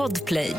Podplay.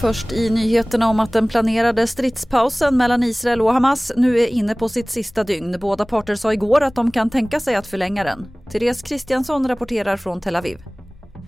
Först i nyheterna om att den planerade stridspausen mellan Israel och Hamas nu är inne på sitt sista dygn. Båda parter sa igår att de kan tänka sig att förlänga den. Therese Kristiansson rapporterar från Tel Aviv.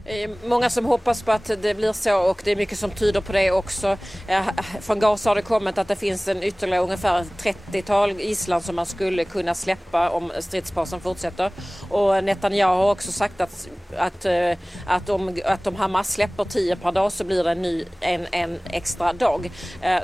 Eh, många som hoppas på att det blir så och det är mycket som tyder på det också. Eh, från Gaza har det kommit att det finns en ytterligare ungefär 30-tal gisslan som man skulle kunna släppa om stridspausen fortsätter. Och Netanyahu har också sagt att, att, eh, att, om, att om Hamas släpper 10 per dag så blir det en, ny, en, en extra dag.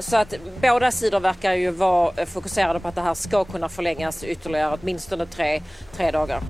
Så att båda sidor verkar ju vara fokuserade på att det här ska kunna förlängas ytterligare åtminstone tre, tre dagar.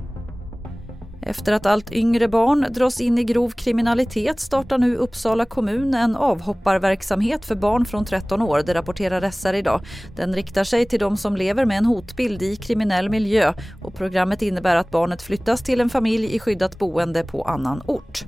Efter att allt yngre barn dras in i grov kriminalitet startar nu Uppsala kommun en avhopparverksamhet för barn från 13 år. Det rapporterar SR idag. Den riktar sig till de som lever med en hotbild i kriminell miljö och programmet innebär att barnet flyttas till en familj i skyddat boende på annan ort.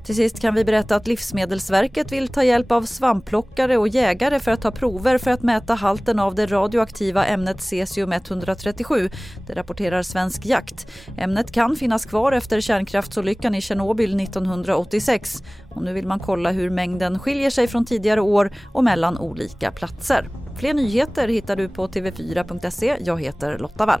Till sist kan vi berätta att Livsmedelsverket vill ta hjälp av svampplockare och jägare för att ta prover för att mäta halten av det radioaktiva ämnet cesium-137. Det rapporterar Svensk Jakt. Ämnet kan finnas kvar efter kärnkraftsolyckan i Tjernobyl 1986. Och nu vill man kolla hur mängden skiljer sig från tidigare år och mellan olika platser. Fler nyheter hittar du på tv4.se. Jag heter Lotta Wall.